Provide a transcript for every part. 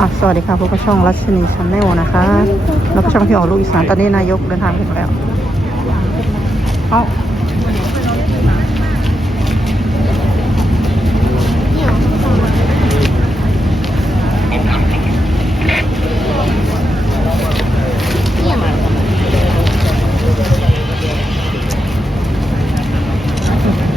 อะสวัสดีค่ะพบกับช่องรัชนีชาแนลนะคะแล้วก็ช่องพี่อ๋อลูกอีสานตอนนี้นายกเดินทางถึงแล้ว เอ้า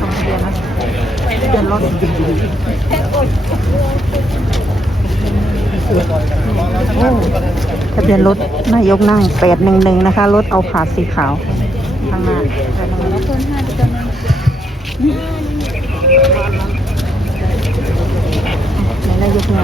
ทำทะเบียนนะทะเบียนรถโอ้ทะเบียนรถนายกนั่งแปดหนึ่งหนึ่งนะคะ รถเอาผาดสีขาวข้างหน้าแปดหนึ่งหนึ่งไหนายกไง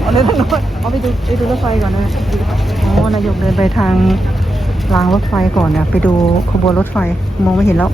เอาเลยทางโน้นเอาไปดูไปดูรถไฟก่อนนะอ๋อนายกเดินไปทางรางรถไฟก่อนนะไปดูขบวนรถไฟมองไม่เห็นแล้ว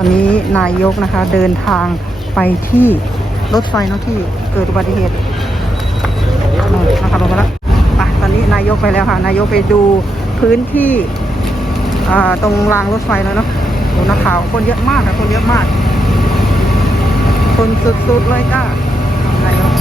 ตอน นายกนะคะ เดินทางไปที่รถไฟเนาะที่เกิดอุบัติเหตุนะคะลงมาแล้วไปตอนนี้นายกไปแล้วค่ะ นายกไปดูพื้นที่ตรงรางรถไฟแล้วเนาะดูนักข่าวคนเยอะมากค่ะคนเยอะมาก คนสุดๆเลยจ้านายก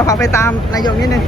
เราขอไปตามนายกนิดนึง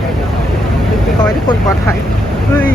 ขอให้ทุกคนปลอดภัยเฮ้ย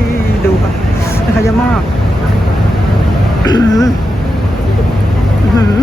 ดูค่ะนะคะเยอะมาก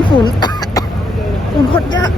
ฝุ่นฝุ่นโคตรเยอะ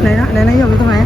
ไหนนะไหนนายกอยู่ตรงไหน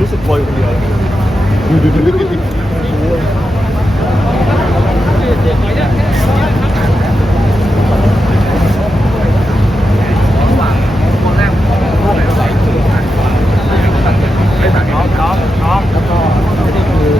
รู้สึกกลัวอยู่คนเดียวเลย น้องน้องน้องแล้วก็นี่คือ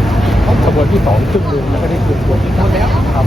ขบวนที่สองครึ่งหนึงแล้วก็นี่คือขบวนที่สามแล้วครับ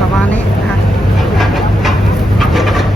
ประมาณนี้นะคะ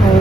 โอ้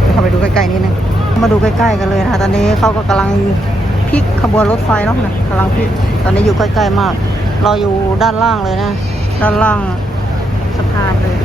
เดี๋ยวเข้าไปดูใกล้ๆนิดนึง มาดูใก ล้ๆกันเลยนะคะตอนนี้เขาก็กำลังพลิกขบวนรถไฟเนาะนะกำลังพลิกตอนนี้อยู่ใกล้ๆมาก เราอยู่ด้านล่างเลยนะ ด้านล่างสะพานเลย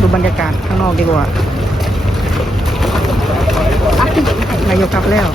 ดูบรรยากาศข้างนอกดีกว่า นา ยกกลับแล้ว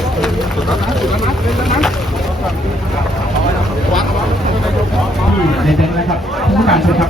ในเต็นท์นะครับผู้การเชิญครับ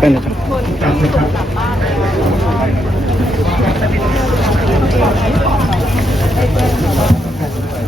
เป็นครับผู้การเชิญครับ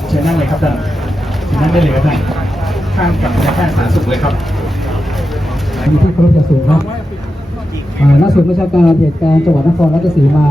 เชิญนั่งเลยครับท่านเชิญนั่งได้เลยครับท่านข้างกับนายแพทย์สาธารณสุขเลยครับมีที่เคารพอย่างสูงครับอ่าล่าสุดราชการเหตุการณ์จังหวัดนครราชสีมา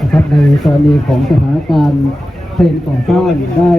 นะครับในกรณีของสถานการณ์ เพลนก่อสร้างได้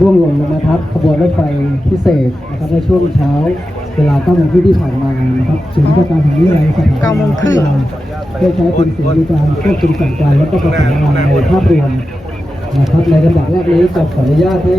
ร่วงหล่นลงมาทับขบวนรถไฟพิเศษนะครับในช่วงเช้าเวลา9โมงครึ่งที่ผ่านมานะครับศูนย์ราชการแห่งนี้ในสถานเก้าโมงครึ่งได้ใช้เป็นศูนย์การควบคุมสั่งการและก็ประสานงานในภาพรวมนะครับในลำดับแรกนี้จะขออนุญาตให้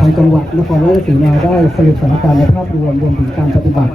ทางจังหวัดนครราชสีมาได้สรุปสถานการณ์ในภาพรวมรวมถึงการปฏิบัติ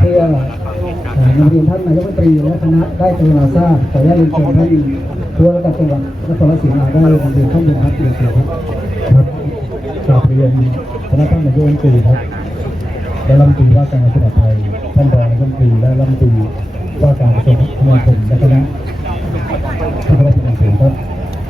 เพื่อ นำเรียนท่านนายกรัฐมนตรีและคณะได้กรุณาทราบขออนุญาตเรียนเชิญท่านผู้ว่าราชการจังหวัดนครราชสีมาได้นำเรียนข้อมูลครับเดียวครับครับกราบเรียนคณะท่านนายกรัฐมนตรีครับและรัฐมนตรีว่าการกระทรวงมหาดไทยท่านรองรัฐมนตรีและรัฐมนตรีว่าการกระทรวงคมนาคมและคณะที่เคารพอย่างสูงครับ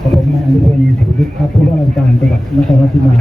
กับผมนายอนุพงศ์สุวิทย์ครับผู้ว่าราชการจังหวัดนครราชสีมา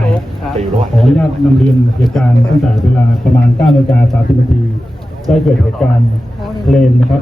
ขออนุญาตนำเรียนเหตุการณ์ตั้งแต่เวลาประมาณ9นาฬิกา30นาที ได้เกิดเหตุการณ์เพลนนะครับ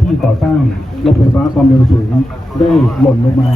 ที่ก่อสร้างรถไฟฟ้าความเร็วสูงได้หล่นลงมา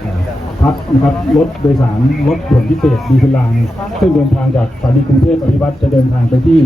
เอ่อทับนะครับรถโดยสารรถด่วนพิเศษดีเซลรางซึ่งเดินทางจากสถานีกรุงเทพอภิวัตจะเดินทางไปที่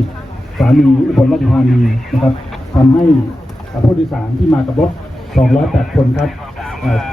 สถานีอุบลราชธานีนะครับทำให้ผู้โดยสารที่มากับรถ 208 คนครับ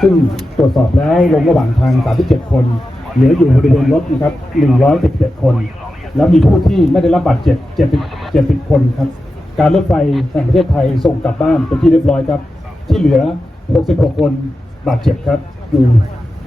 ซึ่งตรวจสอบแล้วลงระหว่างทาง 37 คน เหลืออยู่บริเวณรถนะครับ 117 คน แล้วมีผู้ที่ไม่ได้รับบาดเจ็บ 70 70 คนครับ การรถไฟแห่งประเทศไทยส่งกลับบ้านเป็นที่เรียบร้อยครับ ที่เหลือ 66 คนบาดเจ็บครับอยู่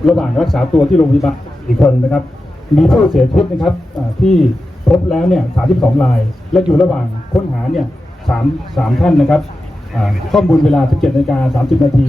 ระหว่างรักษาตัวที่โรงพยาบาลอีกคนนะครับ มีผู้เสียชีวิตนะครับที่พบแล้วเนี่ย 32 ราย และอยู่ระหว่างค้นหาเนี่ย 3 3 ท่านนะครับข้อมูลเวลา 17นาฬิกา30 นาที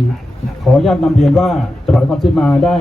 ขออนุญาตนำเรียนว่าจังหวัดนครศรีมาได้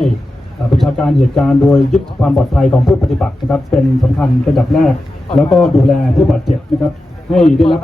ประชาการเหตุการณ์โดยยึดความปลอดภัยของผู้ปฏิบัตินะครับ เป็นสำคัญเป็นดับแรก แล้วก็ดูแลผู้บาดเจ็บนะครับ ให้ได้รับ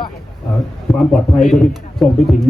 ความปลอดภัยโดยส่งไปถึง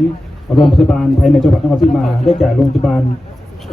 โรงพยาบาลภายในจังหวัดนครศรีมา ได้แก่โรงพยาบาล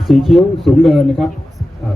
สีคิ้วสูงเนินนะครับอ่า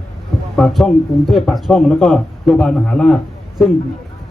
ปากช่องกรุงเทพปากช่อง แล้วก็โรงพยาบาลมหาราช ซึ่ง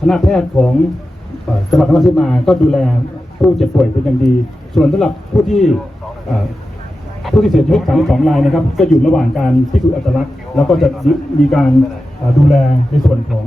คณะแพทย์ของเอ่อจังหวัดนครศรีมาก็ดูแลผู้เจ็บป่วยเป็นอย่างดี ส่วนสำหรับผู้ที่เอ่อผู้ที่เสียชีวิต32รายนะครับก็อยู่ระหว่างการพิสูจน์อัตลักษณ์แล้วก็จะมีการเอ่อดูแลในส่วนของ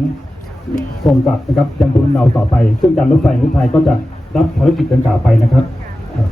ส่งกลับนะครับยังภูมิลำเนาต่อไป ซึ่งการรถไฟแห่งประเทศไทยก็จะ รับภารกิจดังกล่าวไปนะครับ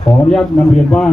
ขออนุญาตนำเรียนว่า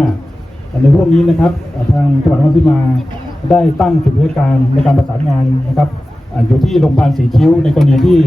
ในพวกนี้นะครับ ทางจังหวัดนครศรีมาได้ตั้งจุดบริการในการประสานงานนะครับอยู่ที่โรงพยาบาลสีคิ้วในกรณีที่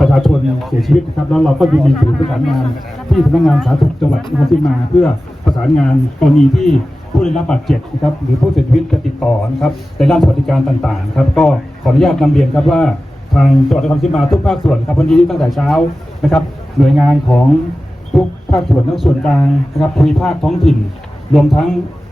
ประชาชนเสียชีวิตนะครับแล้วเราก็ยังมีศูนย์ประสานงานที่สำนักงานสาธารณสุขจังหวัดนครศรีมา เพื่อประสานงานกรณีที่ผู้ได้รับบาดเจ็บนะครับหรือผู้เสียชีวิตจะติดต่อนะครับในด้านสวัสดิการต่างๆครับก็ขออนุญาตนำเรียนครับว่า ทางจังหวัดนครศรีมาทุกภาคส่วนครับวันนี้ตั้งแต่เช้านะครับ หน่วยงานของทุกภาคส่วนทั้งส่วนกลางนะครับภูมิภาคท้องถิ่น รวมทั้ง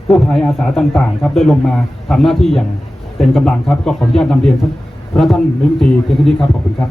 ผู้ภัยอาสาต่างๆครับได้ลงมาทำหน้าที่อย่างเต็มกำลังครับ ก็ขออนุญาตนำเรียนท่านพระท่านรัฐมนตรีเพียงเท่านี้ครับขอบคุณครับ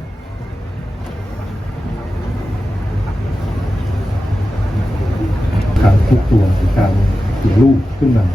การทุกตัวในการเสียลูกขึ้นมา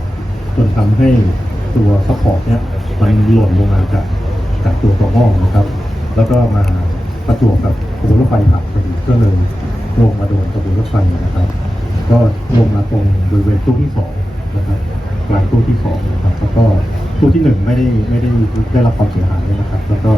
จนทำให้ตัวซัพพอร์ตเนี้ยมันหล่นลงมาจากจากตัวตัวห้องนะครับ แล้วก็มาประจวบกับขบวนรถไฟผ่านพอดีก็เลยลงมาโดนขบวนรถไฟนะครับ ก็ลงมาตรงบริเวณตู้ที่สองนะครับกลางตู้ที่สองนะครับแล้วก็ตู้ที่หนึ่งไม่ได้ไม่ได้ได้รับความเสียหายนะครับ แล้วก็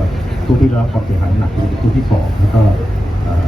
ตู้ที่ได้รับความเสียหายหนักคือตู้ที่สองแล้วก็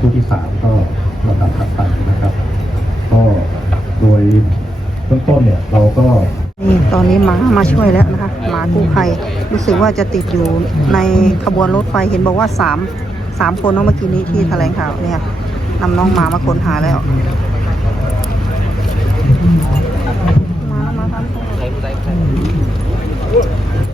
ตู้ที่สามก็ลำดับถัดไปนะครับ ก็โดยเบื้องต้นเนี่ยเราก็ นี่ตอนนี้หมามาช่วยแล้วนะคะหมากู้ภัยรู้สึกว่าจะติดอยู่ในขบวนรถไฟเห็นบอกว่าสามสามคนเนาะเมื่อกี้นี้ที่แถลงข่าวเนี่ยนำน้องหมามาค้นหาแล้ว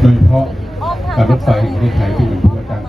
โดยเฉพาะการรถไฟแห่งประเทศไทยที่เป็นผู้ว่าจ้าง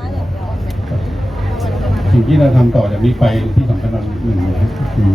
สิ่งที่เราทำต่อจากนี้ไปที่สำคัญอันหนึ่งนะครับก็คือ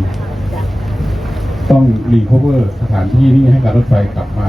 ต้องรีคเวอร์สถานที่ที่ให้การรถไฟกลับมา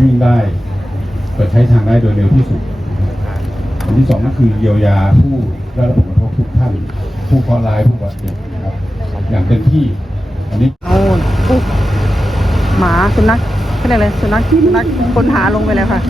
วิ่งได้เปิดใช้ทางได้โดยเร็วที่สุดอันที่สองก็คือเยียวยาผู้ได้รับผลกระทบทุกท่าน ผู้เคราะห์ร้ายผู้บาดเจ็บนะครับอย่างเต็มที่ อันนี้โอ้ยหมาสุนัขก็ได้เลยสุนัขสุนัขคนหาลงไปแล้วค่ะ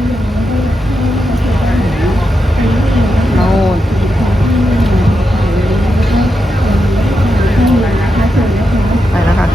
โน่นไปแล้วค่ะ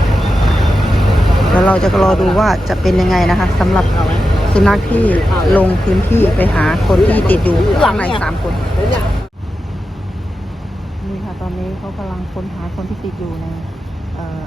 แล้ว เราจะรอดูว่าจะเป็นยังไงนะคะสำหรับสุนัขที่ลงพื้นที่ไปหาคนที่ติดอยู่ข้างในสามคน นี่ค่ะ ตอนนี้เขากำลังค้นหาคนที่ติดอยู่ในเอ่อ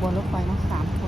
บนรถไฟเนอะสามค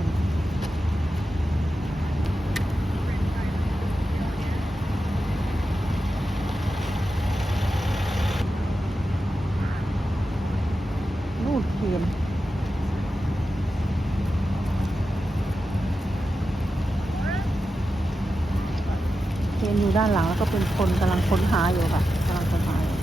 นนูู่่ด้านหลังแล้วก็เป็นคนกำลังค้นหาอยู่ค่ะกำลังค้นหาอยู่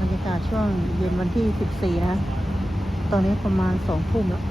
บรรยากาศช่วงเย็นวันที่ 14 นะ ตอนนี้ประมาณสองทุ่มแล้ว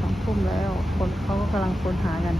สองทุ่มแล้ว คนเขาก็กำลังค้นหากัน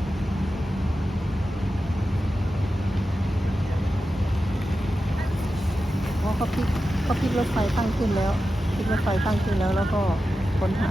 เพราะเขาพลิกเขาพลิกรถไฟตั้งขึ้นแล้วพลิกรถไฟตั้งขึ้นแล้วแล้วก็ค้นหา